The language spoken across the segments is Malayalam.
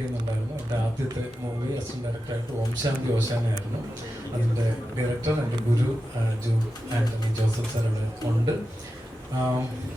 ചെയ്യുന്നുണ്ടായിരുന്നു. എന്റെ ആദ്യത്തെ മൂവി അസിസ്റ്റന്റ് ഡയറക്ടറായിട്ട് ഓം ശാന്തി ഓശാനായിരുന്നു അതിന്റെ ഡയറക്ടർ എന്റെ ഗുരു ജൂ ആന്റണി ജോസഫ് സാർ അവിടെ ഉണ്ട്.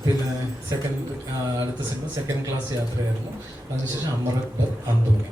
പിന്നെ സെക്കൻഡ് അടുത്ത സിനിമ സെക്കൻഡ് ക്ലാസ് യാത്രയായിരുന്നു. അതിനുശേഷം അമർ അക്ബർ അന്തോണി.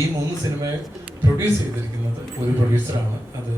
ഈ മൂന്ന് സിനിമയെ പ്രൊഡ്യൂസ് ചെയ്തിരിക്കുന്നത് ഒരു പ്രൊഡ്യൂസറാണ് അത്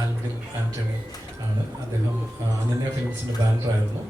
ആൽബിൻ ആന്റണി ആണ്. അദ്ദേഹം അനന്യ ഫിലിംസിന്റെ ബാനറായിരുന്നു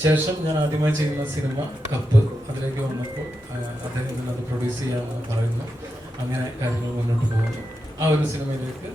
ശേഷം ഞാൻ ആദ്യമായി ചെയ്യുന്ന സിനിമ കപ്പ് അതിലേക്ക് വന്നപ്പോൾ അദ്ദേഹത്തിന് അത് പ്രൊഡ്യൂസ് ചെയ്യാമെന്ന് പറയുന്നു. അങ്ങനെ കാര്യങ്ങൾ മുന്നോട്ട് പോകുന്നു. ആ ഒരു സിനിമയിലേക്ക്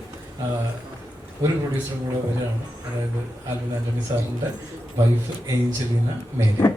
ഒരു പ്രൊഡ്യൂസറും കൂടെ വരികയാണ്. അതായത് ആൽവിൻ ആന്റണി സാറിന്റെ വൈഫ് ഏഞ്ചലീന മേരി.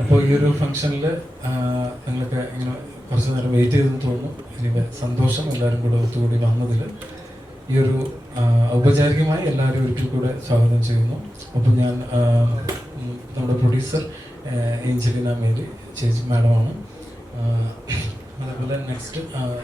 അപ്പോൾ ഈ ഒരു ഫംഗ്ഷനിൽ നിങ്ങളൊക്കെ ഇങ്ങനെ കുറച്ച് നേരം വെയിറ്റ് ചെയ്തെന്ന് തോന്നുന്നു. ഇനി സന്തോഷം എല്ലാവരും കൂടെ ഒത്തുകൂടി വന്നതിൽ. ഈ ഒരു ഔപചാരികമായി എല്ലാവരും ഒരിക്കൽ കൂടെ സ്വാഗതം ചെയ്യുന്നു. അപ്പോൾ ഞാൻ നമ്മുടെ പ്രൊഡ്യൂസർ ഏഞ്ചലിന മേരി ചേച്ചി മാഡമാണ്. അതേപോലെ നെക്സ്റ്റ്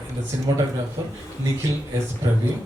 എന്റെ സിനിമോട്ടോഗ്രാഫർ നിഖിൽ എസ് പ്രവീൺ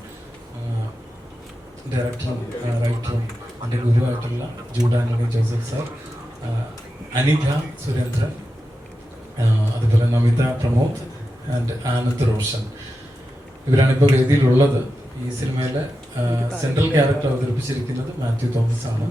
ഡയറക്ടറും റൈറ്ററും എന്റെ ഗുരുവായിട്ടുള്ള ജൂഡാനിക ജോസഫ് സാർ അനിത സുരേന്ദ്രൻ അതുപോലെ നമിത പ്രമോദ് ആൻഡ് ആനന്ദ് റോഷൻ. ഇവരാണ് ഇപ്പോൾ വേദിയിലുള്ളത്. ഈ സിനിമയിലെ സെൻട്രൽ ക്യാരക്ടർ അവതരിപ്പിച്ചിരിക്കുന്നത് മാത്യു തോമസ് ആണ്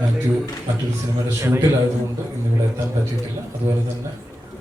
മാത്യു മറ്റൊരു സിനിമയുടെ ഷൂട്ടിലായതുകൊണ്ട് ഇന്നിവിടെ എത്താൻ പറ്റിയിട്ടില്ല. അതുപോലെ തന്നെ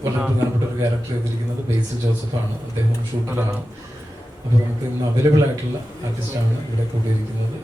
വളരെ പ്രധാനപ്പെട്ട ഒരു ക്യാരക്ടർ ചെയ്തിരിക്കുന്നത് ബേസിൽ ജോസഫ് ആണ് അദ്ദേഹം ഷൂട്ടിലാണ്. അപ്പോൾ നമുക്ക് ഇന്ന് അവൈലബിൾ ആയിട്ടുള്ള ആർട്ടിസ്റ്റാണ് ഇവിടെ കൂടിയിരിക്കുന്നത്.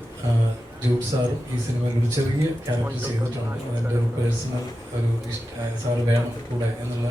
ജൂബ് സാറും ഈ സിനിമയിൽ ഒരു ചെറിയ ക്യാരക്ടർ ചെയ്തിട്ടുണ്ട്. അതിന്റെ ഒരു പേഴ്സണൽ ഒരു ഇഷ്ട സാറ് വേണം കൂടെ എന്നുള്ള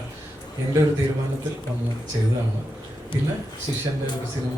എന്റെ ഒരു തീരുമാനത്തിൽ വന്ന് ചെയ്തതാണ്. പിന്നെ ശിഷ്യന്റെ ഒരു സിനിമ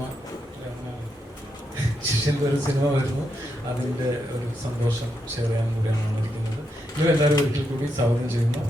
ശിഷ്യന്റെ ഒരു സിനിമ വരുന്നു. അതിന്റെ ഒരു സന്തോഷം ഷെയർ ചെയ്യാൻ കൂടിയാണ് വന്നിരിക്കുന്നത്. ഇനി എല്ലാവരും ഒരിക്കൽ കൂടി സ്വാഗതം ചെയ്യുന്നു.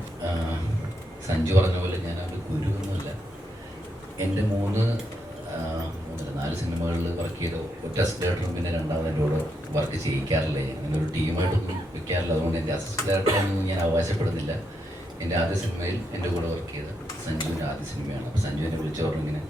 സഞ്ജു പറഞ്ഞ പോലെ ഞാൻ ഒരു ഗുരുവൊന്നുമില്ല എന്റെ മൂന്ന് മൂന്ന് നാല് സിനിമകളിൽ വർക്ക് ചെയ്തോ ഒറ്റ അസിസ്റ്റേറ്ററും പിന്നെ രണ്ടാമത് എന്റെ കൂടെ വർക്ക് ചെയ്യിക്കാറില്ല. അങ്ങനെ ഒരു ടീമായിട്ടൊന്നും വെക്കാറില്ല. അതുകൊണ്ട് എന്റെ അസിസ്റ്റന്റ് ഡയറക്ടറൊന്നും ഞാൻ അവകാശപ്പെടുന്നില്ല. എന്റെ ആദ്യ സിനിമയിൽ എന്റെ കൂടെ വർക്ക് ചെയ്ത സഞ്ജുവിന്റെ ആദ്യ സിനിമയാണ്. അപ്പോൾ സഞ്ജുവിനെ വിളിച്ചവർ ഇങ്ങനെ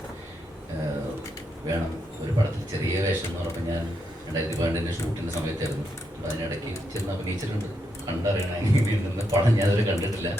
വേണം ഒരു പടത്തിൽ ചെറിയ വേഷം എന്ന് പറഞ്ഞപ്പോൾ ഞാൻ രണ്ടായിരത്തി പന്ത്രണ്ടിന്റെ ഷൂട്ടിന്റെ സമയത്തായിരുന്നു. അപ്പോൾ അതിനിടയ്ക്ക് ചെന്ന് അഭിനയിച്ചിട്ടുണ്ട് കണ്ടറിയണം പടം ഞാനൊരു കണ്ടിട്ടില്ല.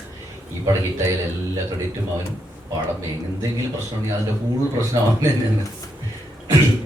ഈ പടം ഹിറ്റായാൽ എല്ലാ ക്രെഡിറ്റും അവൻ പടം എന്തെങ്കിലും പ്രശ്നമുണ്ടെങ്കിൽ അതിന്റെ ഫുൾ പ്രശ്നം അവൻ തന്നെയാണ്.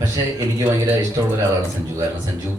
പക്ഷേ എനിക്ക് ഭയങ്കര ഇഷ്ടമുള്ള ഒരാളാണ് സഞ്ജു. കാരണം സഞ്ജു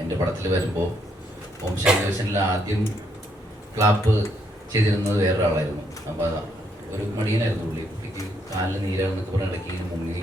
എന്റെ പടത്തിൽ വരുമ്പോൾ ഓം ശാന്തി ആദ്യം ക്ലാപ്പ് ചെയ്തിരുന്നത് വേറൊരാളായിരുന്നു. അപ്പോൾ ഒരു മടിയനായിരുന്നു പുള്ളി. കാലിൽ നീരാണെന്നൊക്കെ പറഞ്ഞ ഇടയ്ക്ക് മുങ്ങി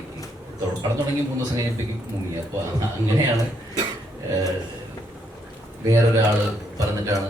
പടം തുടങ്ങി മൂന്ന് ദിവസം കഴിഞ്ഞപ്പോഴേക്കും മുങ്ങി. അപ്പോൾ അങ്ങനെയാണ് വേറൊരാൾ പറഞ്ഞിട്ടാണ്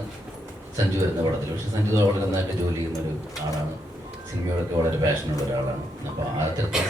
സഞ്ജു വരുന്ന പടത്തിൽ പക്ഷെ സഞ്ജു വളരെ നന്നായിട്ട് ജോലി ചെയ്യുന്ന ഒരു ആളാണ്. സിനിമയോടൊക്കെ വളരെ പാഷനുള്ള ഒരാളാണ്. അപ്പോൾ ആദ്യത്തെ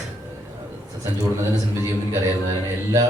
സഞ്ജു ഉടനെ സിനിമ ചെയ്യുമ്പോൾ അറിയാവുന്ന എല്ലാ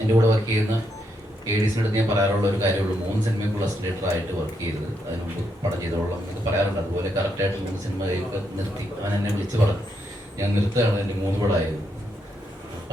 എന്റെ കൂടെ വർക്ക് ചെയ്യുന്ന എ ഡി സിനടുത്ത് ഞാൻ പറയാറുള്ള ഒരു കാര്യമുള്ളൂ മൂന്ന് സിനിമയും പ്ലസ് ഡേറ്റർ ആയിട്ട് വർക്ക് ചെയ്തത്. അതിന് മുമ്പ് പടം ചെയ്തോളാം എന്നൊക്കെ പറയാറുണ്ട്. അതുപോലെ കറക്റ്റായിട്ട് മൂന്ന് സിനിമ നിർത്തി. അവൻ എന്നെ വിളിച്ച് പറഞ്ഞു. ഞാൻ നിർത്തുകയാണ് എന്റെ മൂന്ന് പടമായത്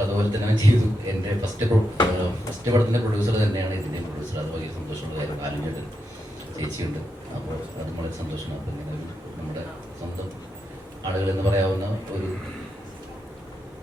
അതുപോലെ തന്നെ ചെയ്തു. എന്റെ ഫസ്റ്റ് ഫസ്റ്റ് പടത്തിന്റെ പ്രൊഡ്യൂസർ തന്നെയാണ് ഇതിന്റെ പ്രൊഡ്യൂസർ അത് വലിയ സന്തോഷമുള്ള കാര്യം. ആലുചേട്ടൻ ചേച്ചിയുണ്ട്. അപ്പോൾ അത് വളരെ സന്തോഷമാണ്. അപ്പോൾ ഇങ്ങനെ നമ്മുടെ സ്വന്തം ആളുകൾ എന്ന് പറയാവുന്ന ഒരു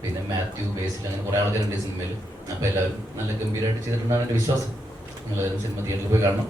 പിന്നെ മാത്യു ബേസിൽ അങ്ങനെ കുറേ ആൾക്കാരുണ്ട് ഈ സിനിമയിൽ. അപ്പോൾ എല്ലാവരും നല്ല ഗംഭീരമായിട്ട് ചെയ്തിട്ടുണ്ടാകുന്ന എന്റെ വിശ്വാസം. നിങ്ങളെല്ലാവരും സിനിമ തിയേറ്ററിൽ പോയി കാണണം.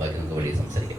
ബാക്കി നമുക്ക് വഴിയെ സംസാരിക്കാം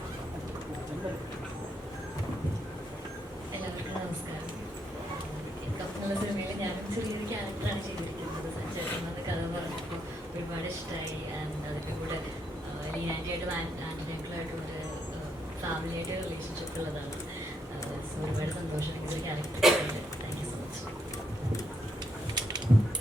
എല്ലാവർക്കും നമസ്കാരം കപ്പുള്ള സിനിമയിൽ ഞാനും ചെറിയൊരു ക്യാരക്ടറാണ് ചെയ്തിരിക്കുന്നത് സഞ്ചേട്ടൻ കഥ പറഞ്ഞപ്പോൾ ഒരുപാട് ഇഷ്ടമായി ആൻഡ് അതിന്റെ കൂടെ ലീനാന്റിയായിട്ട് ആന്റിനേക്കളായിട്ട് ഒരു ഫാമിലിയായിട്ട് റിലേഷൻഷിപ്പ് ഉള്ളതാണ്. ഒരുപാട് സന്തോഷം എനിക്ക് ഒരു character thank you so much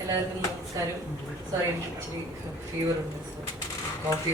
എല്ലാവർക്കും നമസ്കാരം. സോറി എനിക്ക് ഇച്ചിരി ഫീവർ ഉണ്ട് പക്ഷേ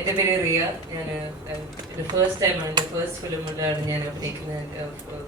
എന്റെ പേര് റിയ. ഞാൻ എന്റെ ഫസ്റ്റ് ടൈമാണ് എന്റെ ഫസ്റ്റ് ഫിലിമിലാണ് ഞാൻ അഭിനയിക്കുന്നത്.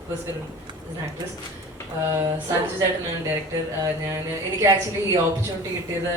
ഫസ്റ്റ് ഫിലിം ആക്ട്രസ് സഞ്ജു ചേട്ടനാണ് ഡയറക്ടർ ഞാൻ എനിക്ക് ആക്ച്വലി ഈ ഓപ്പർച്യൂണിറ്റി കിട്ടിയത്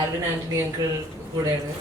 ആൽവിൻ ആന്റണി അങ്കിൾ കൂടെയാണ്.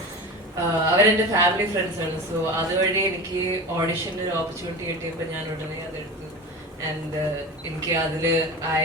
ആഹ് അവരെന്റെ ഫാമിലി ഫ്രണ്ട്സ് ആണ്. സോ അതുവഴി എനിക്ക് ഓഡിഷന്റെ ഒരു ഓപ്പർച്യൂണിറ്റി കിട്ടിയപ്പോൾ ഞാൻ ഉടനെ അതെടുത്തു. ആൻഡ് എനിക്ക് അതിൽ ആ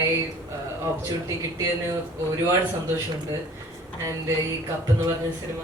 ഓപ്പർച്യൂണിറ്റി കിട്ടിയതിന് ഒരുപാട് സന്തോഷമുണ്ട്. ആൻഡ് ഈ കപ്പ് എന്ന് പറഞ്ഞ സിനിമ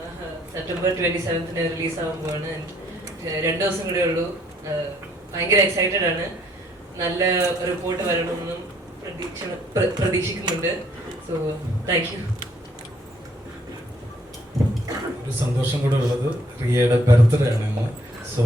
സെപ്റ്റംബർ ട്വന്റി സെവൻത്തിന് റിലീസ് ആകുമ്പോഴാണ് രണ്ട് ദിവസം കൂടെ ഉള്ളൂ. ഭയങ്കര എക്സൈറ്റഡ് ആണ്. നല്ല റിപ്പോർട്ട് വരണമെന്നും പ്രതീക്ഷ പ്ര- പ്രതീക്ഷിക്കുന്നുണ്ട്. സോ താങ്ക് യു ഒരു സന്തോഷം കൂടെ ഉള്ളത് റിയയുടെ ബർത്ത്ഡേ ആണ് ഇന്ന്. So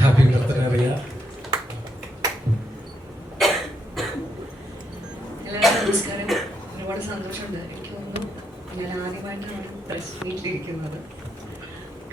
happy birthday Riya. നമസ്കാരം.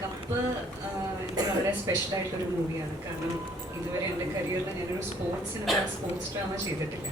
കപ്പ് സ്പെഷ്യൽ ആയിട്ടൊരു മൂവിയാണ് കാരണം ഇതുവരെ എന്റെ കരിയറിൽ ഞാനൊരു സ്പോർട്സിന് സ്പോർട്സ് ഡ്രാമ ചെയ്തിട്ടില്ല.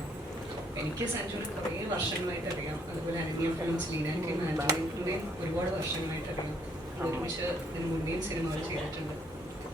എനിക്ക് സഞ്ജുവിന് കുറേ വർഷങ്ങളായിട്ട് അറിയാം. അതുപോലെ ഫിലിംസ് ലീനാന്റെയും ആന്റണിയുടെയും ഒരുപാട് വർഷങ്ങളായിട്ട് അറിയാം. ഒരുമിച്ച് ഇതിന് മുന്നേയും സിനിമകൾ ചെയ്തിട്ടുണ്ട്.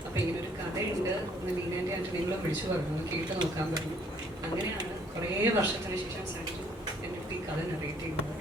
അപ്പോൾ ഇങ്ങനൊരു കഥയുണ്ട് എന്ന് ലീനാന്റെ ആന്റണികളെ വിളിച്ചു പറഞ്ഞു. കേട്ട് നോക്കാൻ പറഞ്ഞു. അങ്ങനെയാണ് കുറേ വർഷത്തിന് ശേഷം സഞ്ജു എന്റെ അടുത്ത് ഈ കഥ നറേറ്റ് ചെയ്യുന്നത്.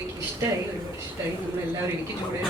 എനിക്ക് ഇഷ്ടമായി ഒരുപാട് ഇഷ്ടമായി നമ്മളെല്ലാവരും എനിക്ക് ചൂട്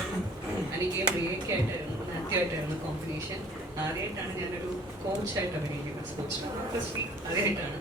അനിക്കയും റിയയ്ക്ക് ആയിട്ടായിരുന്നു ആദ്യമായിട്ടായിരുന്നു കോമ്പിനേഷൻ ആദ്യമായിട്ടാണ് ഞാനൊരു കോച്ചായിട്ട് അഭിനയിക്കുന്നത്. സ്പോർട്സ് ആദ്യമായിട്ടാണ്.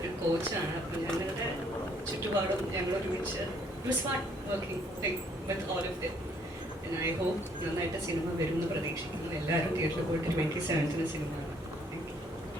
ഒരു കോച്ചാണ് അപ്പം ഞങ്ങളുടെ ചുറ്റുപാടും ഞങ്ങൾ ഒരുമിച്ച് ഒരു smart working with all of them I hope നന്നായിട്ട് സിനിമ വരുമെന്ന് പ്രതീക്ഷിക്കുന്നു. എല്ലാവരും തിയേറ്ററിൽ പോയിട്ട് ട്വന്റി സെവൻത്തിന് സിനിമ കാണാം.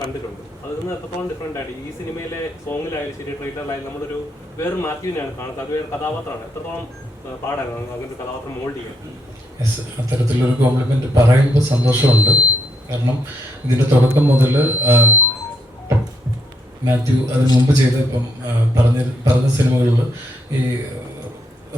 കണ്ടിട്ടുണ്ട്. അതിൽ നിന്ന് എത്രത്തോളം ഡിഫറെന്റ് ആയിട്ട് ഈ സിനിമയിലെ സോങ്ങിലായാലും ശരി ട്രെയിലറിലായാലും നമ്മളൊരു വേറെ മാത്യുവിനെയാണ് കാണുന്നത്. അത് വേറെ കഥാപാത്രമാണ്. എത്രത്തോളം പാടാണ് അങ്ങനെ കഥാപാത്രം മോൾഡ് ചെയ്യാൻ? യെസ് അത്തരത്തിലൊരു കോംപ്ലിമെന്റ് പറയുമ്പോൾ സന്തോഷമുണ്ട്. കാരണം ഇതിന്റെ തുടക്കം മുതൽ മാത്യു അതിന് മുമ്പ് ചെയ്ത ഇപ്പം പറഞ്ഞ പറഞ്ഞ സിനിമകളിൽ ഈ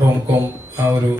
റോം കോം ആ ഒരു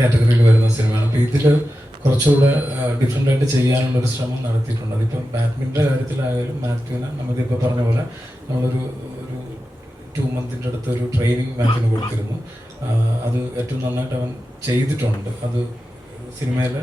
കാറ്റഗറിയിൽ വരുന്ന സിനിമയാണ്. അപ്പോൾ ഇതിൽ കുറച്ചുകൂടെ ഡിഫറെന്റ് ആയിട്ട് ചെയ്യാനുള്ള ഒരു ശ്രമം നടത്തിയിട്ടുണ്ട്. അതിപ്പം ബാഡ്മിന്റെ കാര്യത്തിലായാലും മാത്യുവിന് നമുക്കിപ്പോൾ പറഞ്ഞ പോലെ നമ്മളൊരു ഒരു ടു മന്തിന്റെ അടുത്ത് ഒരു ട്രെയിനിങ് മാത്യുവിന് കൊടുത്തിരുന്നു. അത് ഏറ്റവും നന്നായിട്ട് അവൻ ചെയ്തിട്ടുണ്ട്. അത് സിനിമയിലെ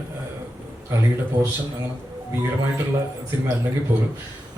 കളിയുടെ പോർഷൻ അങ്ങനെ ഭീകരമായിട്ടുള്ള സിനിമ അല്ലെങ്കിൽ പോലും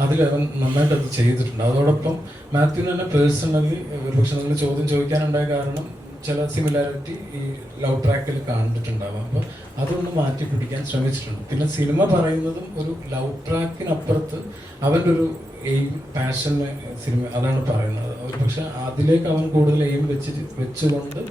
അതിൽ അവൻ നന്നായിട്ട് അത് ചെയ്തിട്ടുണ്ട്. അതോടൊപ്പം മാത്യുവിന് തന്നെ പേഴ്സണലി ഒരുപക്ഷെ നിങ്ങൾ ചോദ്യം ചോദിക്കാനുണ്ടായ കാരണം ചില സിമിലാരിറ്റി ഈ ലവ് ട്രാക്കിൽ കണ്ടിട്ടുണ്ടാവാം. അപ്പോൾ അതൊന്ന് മാറ്റി പിടിക്കാൻ ശ്രമിച്ചിട്ടുണ്ട്. പിന്നെ സിനിമ പറയുന്നതും ഒരു ലവ് ട്രാക്കിനപ്പുറത്ത് അവന്റെ ഒരു എയിം പാഷൻ സിനിമ അതാണ് പറയുന്നത്. ഒരു പക്ഷെ അതിലേക്ക് അവൻ കൂടുതൽ എയിം വെച്ച് വെച്ചുകൊണ്ട്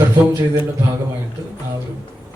പെർഫോം ചെയ്തതിന്റെ ഭാഗമായിട്ട് ആ ഒരു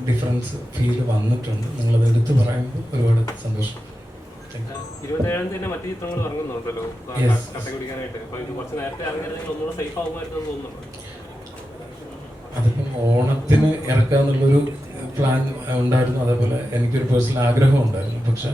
ഡിഫറൻസ് ഫീൽ വന്നിട്ടുണ്ട്. നിങ്ങളത് എടുത്തു പറയുമ്പോൾ ഒരുപാട് സന്തോഷം. ഇരുപത്തേഴാം തന്നെ മറ്റു ചിത്രങ്ങൾ ഇറങ്ങുന്നുണ്ടല്ലോ. കട്ട അപ്പൊ ഇത് കുറച്ച് നേരത്തെ ഇറങ്ങിയിരുന്നെങ്കിൽ ഒന്നുകൂടെ സേഫ് ആകുമായിരുന്നു തോന്നുന്നുണ്ട്? അതിപ്പം ഓണത്തിന് ഇറക്കാന്നുള്ളൊരു പ്ലാൻ ഉണ്ടായിരുന്നു. അതേപോലെ എനിക്കൊരു പേഴ്സണൽ ആഗ്രഹം ഉണ്ടായിരുന്നു. പക്ഷെ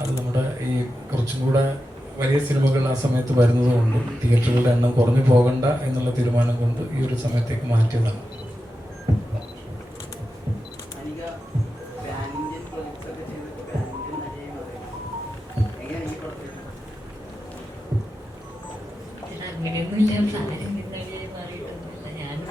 അത് നമ്മുടെ ഈ കുറച്ചും കൂടെ വലിയ സിനിമകൾ ആ സമയത്ത് വരുന്നത് കൊണ്ടും തിയേറ്ററുകളുടെ എണ്ണം കുറഞ്ഞു പോകണ്ട എന്നുള്ള തീരുമാനം കൊണ്ട് ഈ ഒരു സമയത്തേക്ക് മാറ്റിയതാണ്. അനിക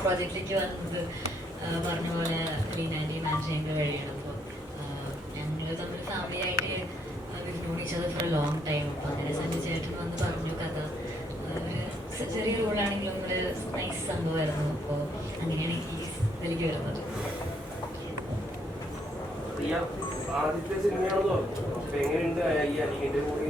പ്രോജക്റ്റിലേക്ക് വന്നത് പറഞ്ഞ പോലെ ലീനാന്റെയും ആൻഡ്രേന്റെ വഴിയാണ്. അപ്പോൾ ഞങ്ങൾ തമ്മിൽ ഫാമിലി ആയിട്ട് വിട്ടുപിടിച്ചത് ഫോർ എ ലോങ് ടൈം അപ്പോൾ അങ്ങനെ സഞ്ജയ് ചേട്ടൻ വന്ന് പറഞ്ഞു കഥ. ചെറിയ റോളാണെങ്കിലും ഒരു നൈസ് സംഭവമായിരുന്നു. അപ്പോൾ അങ്ങനെയാണ് എനിക്ക് ഇതിലേക്ക് വരുന്നത്. ആദ്യത്തെ സിനിമയാണെന്ന് പറഞ്ഞു അപ്പോൾ എങ്ങനെയുണ്ട് ഈ അനിയന്റെ കൂടെ?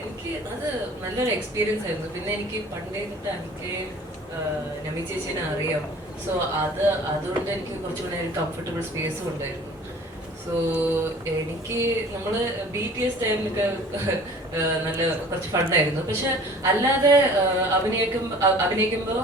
എനിക്ക് അത് നല്ലൊരു എക്സ്പീരിയൻസ് ആയിരുന്നു. പിന്നെ എനിക്ക് പണ്ടേ തൊട്ട് എനിക്ക് നമി ചേച്ചീനെ അറിയാം. സോ അത് അതുകൊണ്ട് എനിക്ക് കുറച്ചുകൂടെ ഒരു കംഫർട്ടബിൾ സ്പേസും ഉണ്ടായിരുന്നു. സോ എനിക്ക് നമ്മൾ ബി ടി എസ് ടൈമിലൊക്കെ നല്ല കുറച്ച് ഫണ്ടായിരുന്നു പക്ഷെ അല്ലാതെ അഭിനയിക്കുമ്പോൾ അഭിനയിക്കും അഭിനയിക്കുമ്പോൾ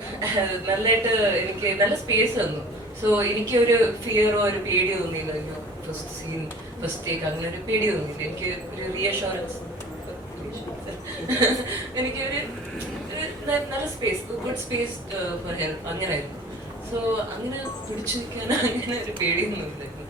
നല്ലതായിട്ട് എനിക്ക് നല്ല സ്പേസ് തന്നു. സോ എനിക്ക് ഒരു ഫിയറോ ഒരു പേടിയോ തോന്നിയില്ല. ഫസ്റ്റ് സീൻ ഫസ്റ്റ് ടേക്ക് അങ്ങനെ ഒരു പേടി തോന്നിയില്ല. എനിക്ക് ഒരു റീഅഷുറൻസ് എനിക്ക് ഒരു ഒരു നല്ല space good space for help അങ്ങനെയായിരുന്നു സോ അങ്ങനെ പിടിച്ചു നിൽക്കാൻ അങ്ങനെ ഒരു പേടിയൊന്നും ഇല്ലായിരുന്നു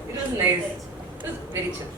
it was nice it was very chill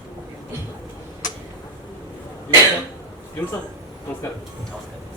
നമസ്കാരം. ആ,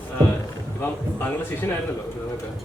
ഇപ്പം താങ്കളുടെ ശിഷ്യനായിരുന്നല്ലോ.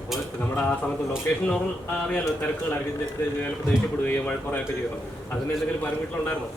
അപ്പോൾ നമ്മുടെ ആ സമയത്ത് ലൊക്കേഷൻ നോർമൽ അറിയാലോ തിരക്കുകളായിരിക്കും ചിലപ്പോൾ ദേഷ്യപ്പെടുകയും വഴക്കുറയൊക്കെ ചെയ്യണം അതിന് എന്തെങ്കിലും പരമിട്ടുണ്ടായിരുന്നോ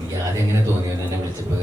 എനിക്ക് ആദ്യം എങ്ങനെ തോന്നി? എന്നെ വിളിച്ചപ്പോൾ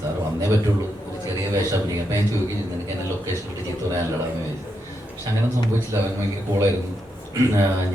സാർ വന്നേ പറ്റുള്ളൂ. ഒരു ചെറിയ വേഷം അഭിനയിക്കാം അപ്പം ഞാൻ ചോദിക്കും നിനക്ക് എന്നെ ലൊക്കേഷൻ വിട്ട് ചീത്ത പറയാനല്ലടാ? എന്ന് പക്ഷെ അങ്ങനെ സംഭവിച്ചില്ല. അവൻ ഭയങ്കര കൂളായിരുന്നു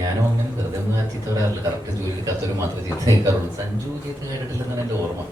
ഞാനും അങ്ങനെ വെറുതെ ഒന്നും ചീത്ത പറയാറില്ല. കറക്റ്റ് ജോലി കത്തൊരു മാത്രമേ ചീത്ത കേൾക്കാറുള്ളൂ സഞ്ജു ചീത്ത കേട്ടിട്ടില്ലെന്നാണ് എന്റെ ഓർമ്മ.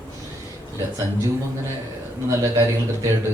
ഇല്ല സഞ്ജുവും അങ്ങനെ നല്ല കാര്യങ്ങൾ കൃത്യമായിട്ട്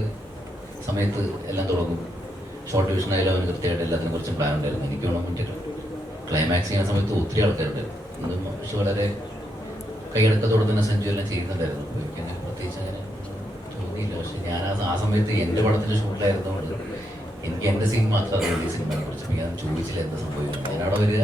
സമയത്ത് എല്ലാം തുടങ്ങും. ഷോർട്ട് ഡിവിഷൻ ആയാലും അവന് കൃത്യമായിട്ട് എല്ലാത്തിനെ കുറിച്ച് പ്ലാൻ ഉണ്ടായിരുന്നു. എനിക്ക് വേണം പറ്റിയിട്ട് ക്ലൈമാക്സ് ചെയ്യുന്ന സമയത്ത് ഒത്തിരി ആൾക്കാരുണ്ടായിരുന്നു അത് പക്ഷെ വളരെ കൈയെടുക്കത്തോടെ തന്നെ സഞ്ജു എല്ലാം ചെയ്യുന്നുണ്ടായിരുന്നു. എനിക്ക് പ്രത്യേകിച്ച് അങ്ങനെ തോന്നിയില്ല. പക്ഷെ ഞാൻ ആ സമയത്ത് എന്റെ പടത്തിന്റെ ഷൂട്ടിലായിരുന്നതുകൊണ്ട് എനിക്ക് എന്റെ സീൻ മാത്രം അറിയാം. ഈ സിനിമയെ കുറിച്ച്. ഞാൻ ചോദിച്ചില്ല എന്താ സംഭവിക്കുന്നത് ഞാനവിടെ വരിക?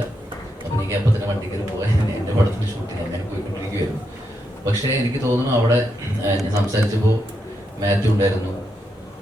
അഭിനയിക്കാൻ തന്നെ വണ്ടിക്കൽ പോകാൻ എന്റെ പടത്തിന്റെ ഷൂട്ടിന് അങ്ങനെ പോയിക്കൊണ്ടിരിക്കുകയായിരുന്നു പക്ഷേ എനിക്ക് തോന്നുന്നു അവിടെ സംസാരിച്ചപ്പോൾ മാത്യു ഉണ്ടായിരുന്നു.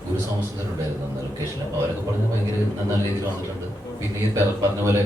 ഗുരു സോമസുന്ദർ ഉണ്ടായിരുന്നു അന്ന് ലൊക്കേഷനിൽ അപ്പോൾ അവരൊക്കെ പറഞ്ഞ് ഭയങ്കര നല്ല രീതിയിൽ വന്നിട്ടുണ്ട്. പിന്നെ ഈ പറഞ്ഞ പോലെ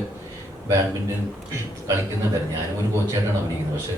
ബാഡ്മിന്റൺ കളിക്കുന്നുണ്ടായിരുന്നു ഞാനും ഒരു കോച്ചായിട്ടാണ് അഭിനയിക്കുന്നത് പക്ഷേ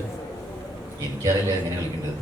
എനിക്കറിയില്ല എങ്ങനെ കളിക്കേണ്ടത്.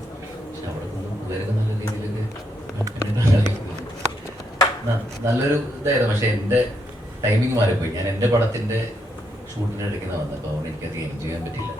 പക്ഷെ അവിടെ പിള്ളേരൊക്കെ നല്ല രീതിയിലൊക്കെ നല്ലൊരു ഇതായിരുന്നു. പക്ഷെ എന്റെ ടൈമിങ് മാറിപ്പോയി. ഞാൻ എന്റെ പടത്തിന്റെ ഷൂട്ടിന്റെ എടുക്കുന്ന വന്നത് അപ്പോൾ എനിക്കത് എൻജോയ് ചെയ്യാൻ പറ്റില്ല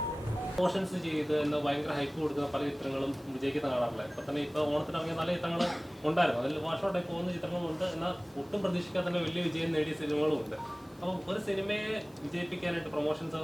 പ്രൊമോഷൻസ് ചെയ്ത് എന്ന് ഭയങ്കര ഹൈപ്പ് കൊടുക്കുന്ന പല ചിത്രങ്ങളും വിജയിക്കുന്ന കാണാറില്ല ഇപ്പൊ തന്നെ ഇപ്പൊ ഓണത്തിനിറങ്ങിയ നല്ല ചിത്രങ്ങൾ ഉണ്ടായിരുന്നു. അതിൽ വാഷൗട്ടായി പോകുന്ന ചിത്രങ്ങളുണ്ട്. എന്നാൽ ഒട്ടും പ്രതീക്ഷിക്കാതെ തന്നെ വലിയ വിജയം നേടിയ സിനിമകളും ഉണ്ട്. അപ്പം ഒരു സിനിമയെ വിജയിപ്പിക്കാനായിട്ട് പ്രൊമോഷൻസ്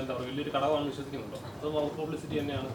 എന്താ പറയുക വലിയൊരു ഘടകമാണ് വിശ്വസിക്കുന്നുണ്ടോ? അത് പബ്ലിസിറ്റി തന്നെയാണ്?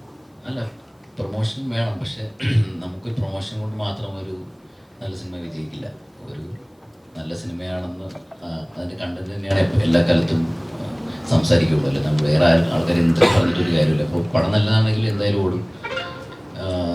അല്ല പ്രൊമോഷൻ വേണം. പക്ഷെ നമുക്കൊരു പ്രൊമോഷൻ കൊണ്ട് മാത്രം ഒരു നല്ല സിനിമ വിജയിക്കില്ല. ഒരു നല്ല സിനിമയാണെന്ന് അതിന്റെ കണ്ടന്റ് തന്നെയാണ് എല്ലാ കാലത്തും സംസാരിക്കുള്ളൂ അല്ലെ നമ്മൾ വേറെ ആൾക്കാർ എന്ത് പറഞ്ഞിട്ടൊരു കാര്യമില്ല. അപ്പോൾ പടം നല്ലതാണെങ്കിൽ എന്തായാലും ഓടും.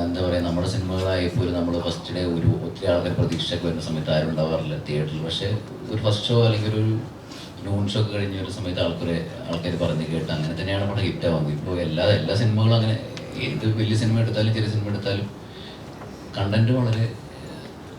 എന്താ പറയുക നമ്മുടെ സിനിമകളായപ്പോൾ നമ്മൾ ഫസ്റ്റ് ഡേ ഒരു ഒത്തിരി ആൾക്കാർ പ്രതീക്ഷയൊക്കെ വരുന്ന സമയത്ത് ആരും ഉണ്ടാവാറില്ല തിയേറ്ററിൽ പക്ഷേ ഒരു ഫസ്റ്റ് ഷോ അല്ലെങ്കിൽ ഒരു നോൺ ഷോ ഒക്കെ കഴിഞ്ഞ ഒരു സമയത്ത് ആൾക്കാർ ആൾക്കാർ പറഞ്ഞ് കേട്ട് അങ്ങനെ തന്നെയാണ് പടം ഹിറ്റ് ആവുന്നത്. ഇപ്പോൾ എല്ലാ എല്ലാ സിനിമകളും അങ്ങനെ ഏത് വലിയ സിനിമ എടുത്താലും ചെറിയ സിനിമ എടുത്താലും കണ്ടന്റ് വളരെ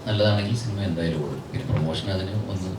നല്ലതാണെങ്കിൽ സിനിമ എന്തായാലും ഓടും. പിന്നെ പ്രൊമോഷൻ അതിന് ഒന്ന്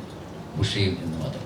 പുഷ് ചെയ്യും എന്ന് മാത്രം.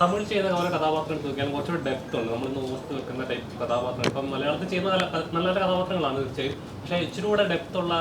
തമിഴ് ചെയ്യുന്ന ഓരോ കഥാപാത്രങ്ങൾ നോക്കിയാലും കുറച്ചുകൂടി ഡെപ്ത് ഉണ്ട്. നമ്മൾ ഓർത്ത് വെക്കുന്ന ടൈപ്പ് കഥാപാത്രങ്ങൾ. ഇപ്പം മലയാളത്തിൽ ചെയ്യുന്ന നല്ല നല്ല കഥാപാത്രങ്ങളാണ് തീർച്ചയായും. പക്ഷേ ഇച്ചിരി കൂടെ ഡെപ്ത് ഉള്ള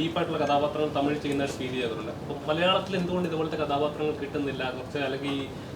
ഡീപ്പായിട്ടുള്ള കഥാപാത്രങ്ങൾ തമിഴ് ചെയ്യുന്നതായിട്ട് ഫീൽ ചെയ്തിട്ടുണ്ട് അപ്പം മലയാളത്തിൽ എന്തുകൊണ്ട് ഇതുപോലത്തെ കഥാപാത്രങ്ങൾ കിട്ടുന്നില്ല? കുറച്ച് അല്ലെങ്കിൽ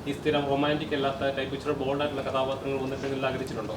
ഈ സ്ഥിരം റൊമാന്റിക് അല്ലാത്ത ടൈപ്പ് ഇച്ചിരി ബോൾഡായിട്ടുള്ള കഥാപാത്രങ്ങൾ വന്നിട്ടുണ്ടെങ്കിൽ ആഗ്രഹിച്ചിട്ടുണ്ടോ?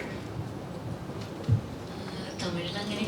തമിഴിൽ അങ്ങനെ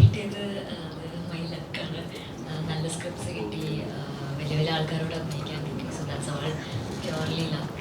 നല്ല സ്ക്രിപ്റ്റ്സ് കിട്ടി. വലിയ വലിയ ആൾക്കാരോട് അഭിനയിക്കാൻ കിട്ടി so that's all purely luck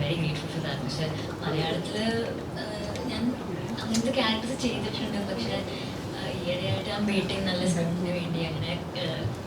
very grateful for that പക്ഷെ മലയാളത്തിൽ ഞാൻ അങ്ങനത്തെ ക്യാരക്ടേഴ്സ് ചെയ്തിട്ടുണ്ട്. പക്ഷെ ഈയിടെയായിട്ട് ആ വെയിറ്റിംഗ് നല്ല സ്ക്രിപ്റ്റിന് വേണ്ടി അങ്ങനെ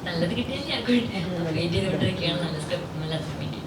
നല്ലത് കിട്ടിയാൽ ഞാൻ വെയിറ്റ് ചെയ്തുകൊണ്ടിരിക്കുകയാണ് നല്ല സ്ക്രിപ്റ്റ് നല്ലതിന് വേണ്ടിയിട്ട്.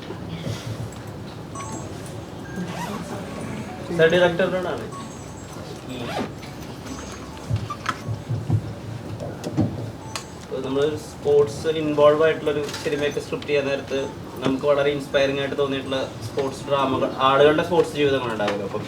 സർ ഡയറക്ടറിനോടാണ് നമ്മൾ സ്പോർട്സ് ഇൻവോൾവ് ആയിട്ടുള്ള ഒരു സിനിമയൊക്കെ സ്ക്രിപ്റ്റ് ചെയ്യാൻ നേരത്ത് നമുക്ക് വളരെ ഇൻസ്പയറിംഗ് ആയിട്ട് തോന്നിയിട്ടുള്ള സ്പോർട്സ് ഡ്രാമകൾ ആളുകളുടെ സ്പോർട്സ് ജീവിതങ്ങൾ ഉണ്ടാവുമല്ലോ അപ്പം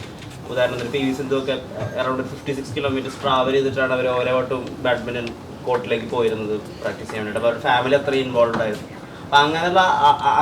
ഉദാഹരണത്തിന് പി വി സിന്ധു ഒക്കെ around fifty six kilometres travel ചെയ്തിട്ടാണ് അവർ ഓരോ വട്ടവും ബാഡ്മിന്റൺ കോർട്ടിലേക്ക് പോയിരുന്നത് പ്രാക്ടീസ് ചെയ്യാൻ വേണ്ടിയിട്ട്. അപ്പോൾ അവരുടെ ഫാമിലി അത്രയും ഇൻവോൾവ് ആയിരുന്നു. അപ്പം അങ്ങനെയുള്ള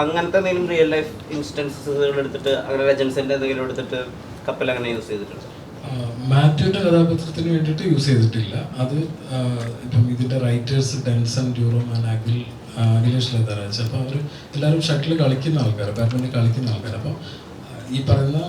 അങ്ങനത്തെ എന്തെങ്കിലും റിയൽ ലൈഫ് ഇൻസ്റ്റൻസസുകൾ എടുത്തിട്ട് അങ്ങനെ ലെജൻസിന്റെ എന്തെങ്കിലും എടുത്തിട്ട് കപ്പൽ അങ്ങനെ യൂസ് ചെയ്തിട്ടുണ്ട്? ആ, മാത്യുവിന്റെ കഥാപാത്രത്തിന് വേണ്ടിയിട്ട് യൂസ് ചെയ്തിട്ടില്ല. അത് ഇപ്പം ഇതിന്റെ റൈറ്റേഴ്സ് ഡെൻസൺ ഡ്യൂറോ ആൻഡ് അഖിൽ അഖിലേഷ് ലതരാജ്. അപ്പോൾ അവർ എല്ലാവരും ഷട്ടിൽ കളിക്കുന്ന ആൾക്കാർ ബാഡ്മിന്റൺ കളിക്കുന്ന ആൾക്കാർ അപ്പോൾ ഈ പറയുന്ന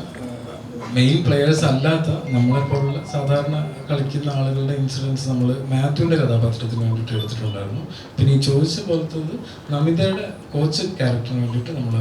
മെയിൻ പ്ലെയേഴ്സ് അല്ലാത്ത നമ്മളെപ്പോലുള്ള സാധാരണ കളിക്കുന്ന ആളുകളുടെ ഇൻസിഡൻസ് നമ്മൾ മാത്യുവിന്റെ കഥാപാത്രത്തിന് വേണ്ടിയിട്ട് എടുത്തിട്ടുണ്ടായിരുന്നു. പിന്നെ ഈ ചോദിച്ച പോലത്തത് നമിതയുടെ കോച്ച് ക്യാരക്ടറിന് വേണ്ടിയിട്ട് നമ്മൾ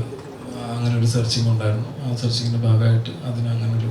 അങ്ങനെ ഒരു സെർച്ചിങ് ഉണ്ടായിരുന്നു. ആ സെർച്ചിങ്ങിന്റെ ഭാഗമായിട്ട് അതിന് അങ്ങനെ ഒരു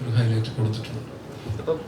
ഒരു ഹൈലൈറ്റ് കൊടുത്തിട്ടുണ്ട്. ഇപ്പം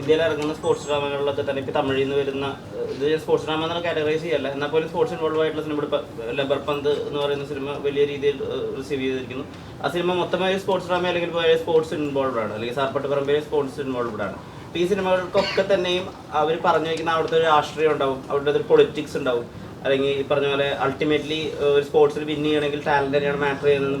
ഇന്ത്യയിൽ ഇറങ്ങുന്ന സ്പോർട്സ് ഡ്രാമകളിലൊക്കെ തന്നെ ഇപ്പം തമിഴിൽ നിന്ന് വരുന്ന ഇത് സ്പോർട്സ് ഡ്രാമ എന്നുള്ള കാറ്റഗറൈസ് ചെയ്യല്ല. എന്നാൽ പോലും സ്പോർട്സ് ഇൻവോൾവ് ആയിട്ടുള്ള സിനിമ ഇപ്പോൾ ലബർ പന്ത് എന്ന് പറയുന്ന സിനിമ വലിയ രീതിയിൽ റിസീവ് ചെയ്തിരിക്കുന്നു. ആ സിനിമ മൊത്തമായി സ്പോർട്സ് ഡ്രാമ അല്ലെങ്കിൽ സ്പോർട്സ് ഇൻവോൾവ് ആണ്. അല്ലെങ്കിൽ സാർപ്പട്ട് പറമ്പിലെ സ്പോർട്സ് ഇൻവോൾവ് ആണ്. ഈ സിനിമകൾക്കൊക്കെ തന്നെയും അവർ പറഞ്ഞു വയ്ക്കുന്ന അവിടുത്തെ ഒരു രാഷ്ട്രീയം ഉണ്ടാവും. അവിടുത്തെ ഒരു പൊളിറ്റിക്സ് ഉണ്ടാവും. അല്ലെങ്കിൽ ഈ പറഞ്ഞ പോലെ അൾട്ടിമേറ്റ്ലി ഒരു സ്പോർട്സിൽ വിൻ ചെയ്യണമെങ്കിൽ ടാലന്റ് തന്നെയാണ് മാറ്റർ ചെയ്യുന്നതെന്ന്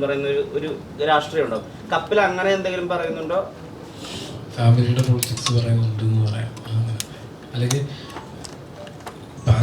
പറയുന്ന ഒരു ഒരു രാഷ്ട്രീയം ഉണ്ടാവും. കപ്പിൽ അങ്ങനെ എന്തെങ്കിലും പറയുന്നുണ്ടോ? ഫാമിലിയുടെ പൊളിറ്റിക്സ് പറയുന്നുണ്ട് എന്ന് പറയാം അല്ലെങ്കിൽ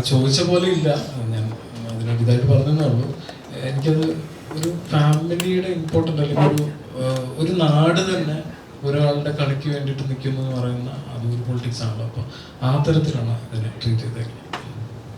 ചോദിച്ച പോലെ ഇല്ല. ഞാൻ അതിനൊരു ഇതായിട്ട് പറഞ്ഞതേ ഉള്ളൂ. എനിക്കത് ഒരു ഫാമിലിയുടെ ഇമ്പോർട്ടന്റ് അല്ലെങ്കിൽ ഒരു ഒരു നാട് തന്നെ ഒരാളുടെ കളിക്ക് വേണ്ടിയിട്ട് നിൽക്കുന്നു എന്ന് പറയുന്ന അത് ഒരു പൊളിറ്റിക്സ് ആണല്ലോ. അപ്പോൾ ആ തരത്തിലാണ് അതിനെ ട്രീറ്റ് ചെയ്തേക്കുന്നത്.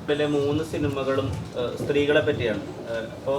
ഇതിലെ മൂന്ന് സിനിമകളും സ്ത്രീകളെ പറ്റിയാണ്. അപ്പോൾ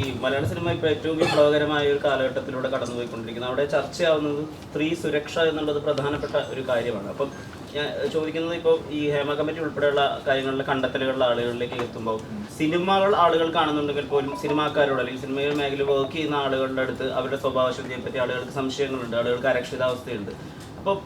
ഈ മലയാള സിനിമ ഇപ്പോൾ ഏറ്റവും വിപ്ലവകരമായ ഒരു കാലഘട്ടത്തിലൂടെ കടന്നുപോയിക്കൊണ്ടിരിക്കുന്നത് അവിടെ ചർച്ചയാവുന്നത് സ്ത്രീ സുരക്ഷ എന്നുള്ളത് പ്രധാനപ്പെട്ട ഒരു കാര്യമാണ്. അപ്പം ഞാൻ ചോദിക്കുന്നത് ഇപ്പോൾ ഈ ഹേമ കമ്മിറ്റി ഉൾപ്പെടെയുള്ള കാര്യങ്ങളിലെ കണ്ടെത്തലുകളുടെ ആളുകളിലേക്ക് എത്തുമ്പോൾ സിനിമകൾ ആളുകൾ കാണുന്നുണ്ടെങ്കിൽ പോലും സിനിമാക്കാരോട് അല്ലെങ്കിൽ സിനിമയിൽ മേഖല വർക്ക് ചെയ്യുന്ന ആളുകളുടെ അടുത്ത് അവരുടെ സ്വഭാവശുദ്ധിയെ പറ്റി ആളുകൾക്ക് സംശയങ്ങളുണ്ട് ആളുകൾക്ക് അരക്ഷിതാവസ്ഥയുണ്ട്. അപ്പോൾ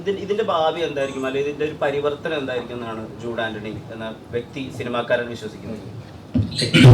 ഇതിൽ ഇതിന്റെ ഭാവി എന്തായിരിക്കും? അല്ലെങ്കിൽ ഇതിന്റെ ഒരു പരിവർത്തനം എന്തായിരിക്കും എന്നാണ് ജൂഡ് ആന്റണി എന്ന വ്യക്തി സിനിമാക്കാരൻ വിശ്വസിക്കുന്നത്?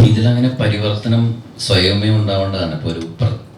ഇതിലങ്ങനെ പരിവർത്തനം സ്വയമേ ഉണ്ടാവേണ്ടതാണ്. ഇപ്പോൾ ഒരു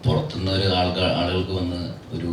പുറത്തുനിന്ന് ഒരു ആൾക്കാർ ആളുകൾക്ക് വന്ന് ഒരു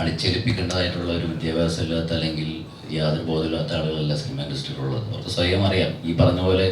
അടിച്ചേൽപ്പിക്കേണ്ടതായിട്ടുള്ള ഒരു വിദ്യാഭ്യാസം ഇല്ലാത്ത അല്ലെങ്കിൽ യാതൊരു ബോധമില്ലാത്ത ആളുകളല്ല സിനിമ ഇൻഡസ്ട്രിയിലുള്ളത്. അവർക്ക് സ്വയം അറിയാം. ഈ പറഞ്ഞ പോലെ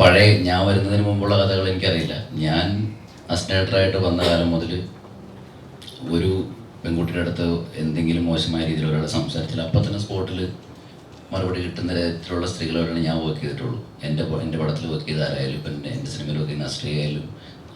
പഴയ ഞാൻ വരുന്നതിന് മുമ്പുള്ള കഥകൾ എനിക്കറിയില്ല. ഞാൻ അസിസ്റ്റേറ്ററായിട്ട് വന്ന കാലം മുതൽ ഒരു പെൺകുട്ടിയുടെ അടുത്ത് എന്തെങ്കിലും മോശമായ രീതിയിൽ ഒരാൾ സംസാരിച്ചാൽ അപ്പം തന്നെ സ്പോട്ടിൽ മറുപടി കിട്ടുന്ന തരത്തിലുള്ള സ്ത്രീകളോടാണ് ഞാൻ വർക്ക് ചെയ്തിട്ടുള്ളൂ. എന്റെ എന്റെ പടത്തിൽ വർക്ക് ചെയ്ത ആരായാലും ഇപ്പം എന്റെ സിനിമയിൽ വർക്ക് ചെയ്യുന്ന സ്ത്രീ ആയാലും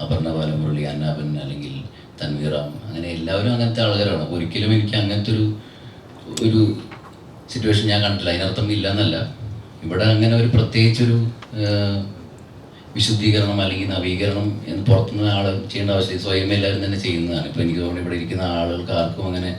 അപർണ ബാലമുരളി അന്നാപൻ അല്ലെങ്കിൽ തൻവീറാം അങ്ങനെ എല്ലാവരും അങ്ങനത്തെ ആൾക്കാരാണ്. ഒരിക്കലും എനിക്ക് അങ്ങനത്തെ ഒരു ഒരു സിറ്റുവേഷൻ ഞാൻ കണ്ടിട്ടില്ല. അതിനർത്ഥം ഇല്ല എന്നല്ല. ഇവിടെ അങ്ങനെ ഒരു പ്രത്യേകിച്ചൊരു വിശുദ്ധീകരണം അല്ലെങ്കിൽ നവീകരണം എന്ന് പുറത്തുനിന്ന് ആൾ ചെയ്യേണ്ട ആവശ്യം സ്വയം എല്ലാവരും തന്നെ ചെയ്യുന്നതാണ്. ഇപ്പോൾ എനിക്ക് തോന്നുന്നു ഇവിടെ ഇരിക്കുന്ന ആളുകൾക്ക് ആർക്കും അങ്ങനെ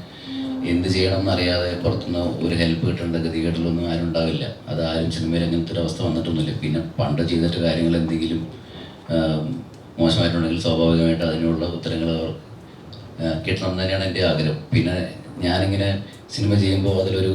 എന്ത് ചെയ്യണം എന്നറിയാതെ പുറത്തുനിന്ന് ഒരു ഹെൽപ്പ് കിട്ടേണ്ട ഗതികേട്ടിലൊന്നും ആരും ഉണ്ടാവില്ല. അത് ആരും സിനിമയിൽ അങ്ങനത്തെ ഒരു അവസ്ഥ വന്നിട്ടൊന്നുമില്ല. പിന്നെ പണ്ട് ചെയ്തിട്ട് കാര്യങ്ങൾ എന്തെങ്കിലും മോശമായിട്ടുണ്ടെങ്കിൽ സ്വാഭാവികമായിട്ട് അതിനുള്ള ഉത്തരങ്ങൾ അവർ കിട്ടണം എന്ന് തന്നെയാണ് എന്റെ ആഗ്രഹം. പിന്നെ ഞാനിങ്ങനെ സിനിമ ചെയ്യുമ്പോൾ അതിലൊരു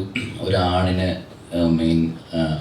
ഒരു ആണിനെ മെയിൻ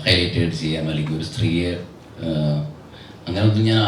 ഹൈലൈറ്റ് ചെയ്യാം അല്ലെങ്കിൽ ഒരു സ്ത്രീയെ അങ്ങനെ ഒന്നും ഞാൻ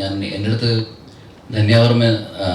ഞാൻ എന്റെ അടുത്ത് ധന്യാവർമ്മ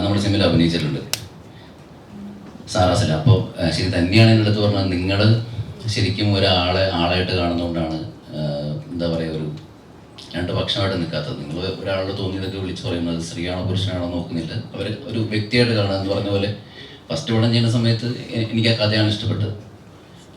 നമ്മുടെ സിനിമയിൽ അഭിനയിച്ചിട്ടുണ്ട്. സാറാസിൽ അപ്പോൾ ശരി തന്നെയാണ് എന്റെ അടുത്ത് പറഞ്ഞത്. നിങ്ങൾ ശരിക്കും ഒരാളെ ആളായിട്ട് കാണുന്നതുകൊണ്ടാണ് എന്താ പറയുക ഒരു രണ്ട് പക്ഷമായിട്ട് നിൽക്കാത്തത് നിങ്ങൾ ഒരാളുടെ തോന്നിയതൊക്കെ വിളിച്ചു പറയുന്നത് സ്ത്രീയാണോ പുരുഷനാണോ നോക്കുന്നില്ല. അവർ ഒരു വ്യക്തിയായിട്ട് കാണുക എന്ന് പറഞ്ഞ പോലെ ഫസ്റ്റ് പടം ചെയ്യുന്ന സമയത്ത് എനിക്ക് ആ കഥയാണ് ഇഷ്ടപ്പെട്ടത്.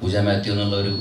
പൂജ മാത്യു എന്നുള്ള ഒരു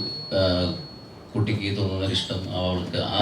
കുട്ടിക്ക് തോന്നുന്ന ഇഷ്ടം അവൾക്ക്. ആ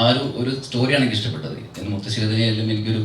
ആ ഒരു ഒരു സ്റ്റോറിയാണ് എനിക്ക് ഇഷ്ടപ്പെട്ടത്. എന്ന് മുത്തശ്ശേരിയായാലും എനിക്കൊരു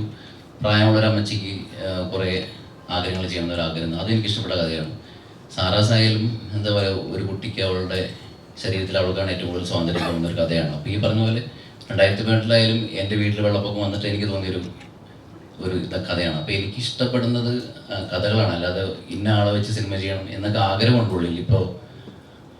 പ്രായമുള്ള ഒരു അമ്മച്ചിക്ക് കുറേ ആഗ്രഹങ്ങൾ ചെയ്യുന്ന ഒരു ആഗ്രഹം അത് എനിക്ക് ഇഷ്ടപ്പെട്ട കഥയാണ്. സാറാസായാലും എന്താ പറയുക ഒരു കുട്ടിക്ക് അവളുടെ ശരീരത്തിൽ അവൾക്കാണ് ഏറ്റവും കൂടുതൽ സ്വാതന്ത്ര്യം തോന്നുന്ന ഒരു കഥയാണ്. അപ്പോൾ ഈ പറഞ്ഞ പോലെ രണ്ടായിരത്തി പതിനെട്ടിലായാലും എന്റെ വീട്ടിൽ വെള്ളപ്പൊക്കം വന്നിട്ട് എനിക്ക് തോന്നിയൊരു ഒരു കഥയാണ്. അപ്പോൾ എനിക്ക് ഇഷ്ടപ്പെടുന്നത് കഥകളാണ്. അല്ലാതെ ഇന്ന ആളെ വെച്ച് സിനിമ ചെയ്യണം എന്നൊക്കെ ആഗ്രഹമുണ്ട് ഇപ്പോൾ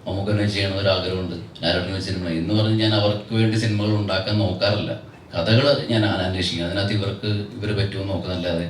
മമ്മൂക്കനെ ചെയ്യണം ഒരു ആഗ്രഹമുണ്ട് നാരോട്ടിനെ സിനിമ. എന്ന് പറഞ്ഞ് ഞാൻ അവർക്ക് വേണ്ടി സിനിമകൾ ഉണ്ടാക്കാൻ നോക്കാറില്ല. കഥകൾ ഞാൻ അന്വേഷിക്കും. അതിനകത്ത് ഇവർക്ക് ഇവർ പറ്റുമോ നോക്കുന്നല്ലാതെ.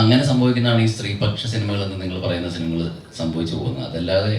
അങ്ങനെ സംഭവിക്കുന്നതാണ് ഈ സ്ത്രീപക്ഷ സിനിമകൾ എന്ന് നിങ്ങൾ പറയുന്ന സിനിമകൾ സംഭവിച്ചു പോകുന്നത്. അതല്ലാതെ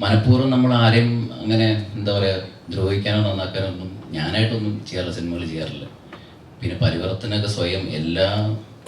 മനഃപൂർവം നമ്മൾ ആരെയും അങ്ങനെ എന്താ പറയുക ദ്രോഹിക്കാനോ നന്നാക്കാനോ ഒന്നും ഞാനായിട്ടൊന്നും ചെയ്യാറില്ല സിനിമകൾ ചെയ്യാറില്ല. പിന്നെ പരിവർത്തനമൊക്കെ സ്വയം എല്ലാ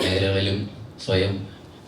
മേഖലകളിലും സ്വയം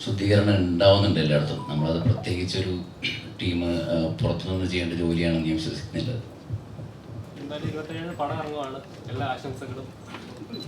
ശുദ്ധീകരണം ഉണ്ടാവുന്നുണ്ട് എല്ലായിടത്തും. നമ്മളത് പ്രത്യേകിച്ചൊരു ടീം പുറത്തുനിന്ന് ചെയ്യേണ്ട ജോലിയാണെന്ന് ഞാൻ വിശ്വസിക്കുന്നില്ല. എന്തായാലും ഇരുപത്തേഴിന് പടം ഇറങ്ങുവാണ്. എല്ലാ ആശംസകളും.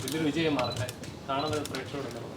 വലിയൊരു വിജയം മാറട്ടെ. കാണുന്ന പ്രേക്ഷകരുണ്ടല്ലോ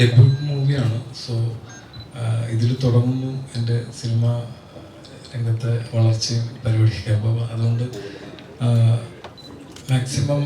ഡെബ്യൂട്ട് മൂവിയാണ്. സോ ഇതിൽ തുടങ്ങുന്നു എന്റെ സിനിമ രംഗത്തെ വളർച്ചയും പരിപാടിയൊക്കെ. അപ്പോൾ അതുകൊണ്ട് മാക്സിമം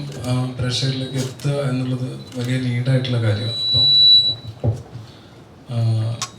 പ്രേക്ഷകരിലേക്ക് എത്തുക എന്നുള്ളത് വലിയ നീഡായിട്ടുള്ള കാര്യമാണ് അപ്പം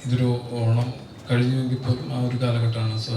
ഇതൊരു ഓണം കഴിഞ്ഞുവെങ്കിൽ പോലും ആ ഒരു കാലഘട്ടമാണ്. സോ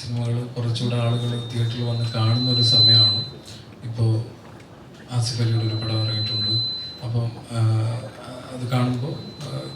സിനിമകൾ കുറച്ചുകൂടെ ആളുകൾ തിയേറ്ററിൽ വന്ന് കാണുന്ന ഒരു സമയമാണ്. ഇപ്പോൾ ആസിഫ് അലിയുടെ ഒരു പടം ഇറങ്ങിയിട്ടുണ്ട്. അപ്പം അത് കാണുമ്പോൾ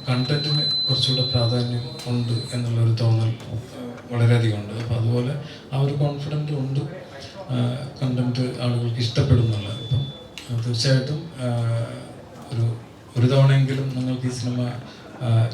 കണ്ടന്റിന് കുറച്ചുകൂടെ പ്രാധാന്യം ഉണ്ട് എന്നുള്ളൊരു തോന്നൽ വളരെയധികം ഉണ്ട്. അപ്പോൾ അതുപോലെ ആ ഒരു കോൺഫിഡന്റ് ഉണ്ട് കണ്ടന്റ് ആളുകൾക്ക് ഇഷ്ടപ്പെടുന്നുള്ള അപ്പം തീർച്ചയായിട്ടും ഒരു ഒരു തവണയെങ്കിലും നിങ്ങൾക്ക് ഈ സിനിമ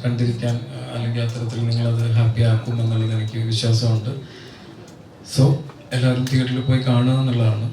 കണ്ടിരിക്കാൻ അല്ലെങ്കിൽ അത്തരത്തിൽ നിങ്ങളത് ഹാപ്പി ആക്കും എന്നുള്ളത് എനിക്ക് വിശ്വാസമുണ്ട്. സോ എല്ലാവരും തിയേറ്ററിൽ പോയി കാണുക എന്നുള്ളതാണ്.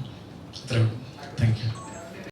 അത്രേ ഉള്ളൂ. താങ്ക് യു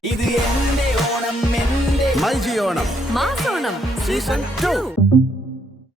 ഇത് എന്റെ ഓണം എന്റെ മൈജി ഓണം. മാസോണം. Season two